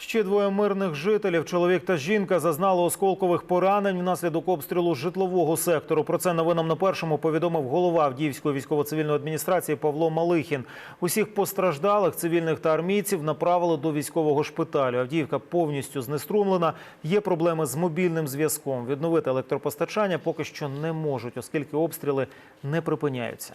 Ще двоє мирних жителів, чоловік та жінка, зазнали осколкових поранень внаслідок обстрілу житлового сектору. Про це новинам на першому повідомив голова Авдіївської військово-цивільної адміністрації Павло Малихін. Усіх постраждалих цивільних та армійців направили до військового шпиталю. Авдіївка повністю знеструмлена. Є проблеми з мобільним зв'язком. Відновити електропостачання поки що не можуть, оскільки обстріли не припиняються.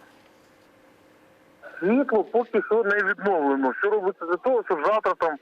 Світло поки що не відновлено. Все робиться для того, щоб завтра там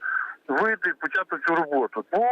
вийти і почати цю роботу. По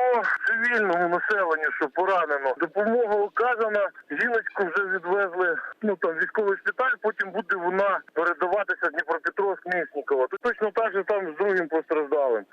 цивільному населенню, що поранено, допомога оказана. Жіночку вже відвезли ну там військовий шпиталь. Потім буде вона передаватися Дніпропетровськ Міснікова. То точно так же там з другим постраждалим.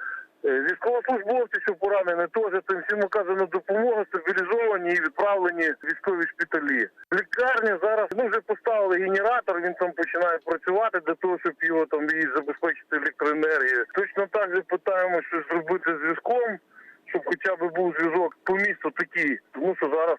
Е, Військовослужбовці, що поранені, теж цим всім оказана допомога, стабілізовані і відправлені військові шпиталі. Лікарня зараз ну вже поставили генератор. Він там починає працювати для того, щоб його там і забезпечити електроенергією. Точно так же питаємо щось зробити з зв'язком, щоб хоча б був зв'язок по місту такий, тому що зараз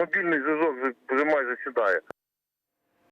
мобільний зв'язок вже майже сідає.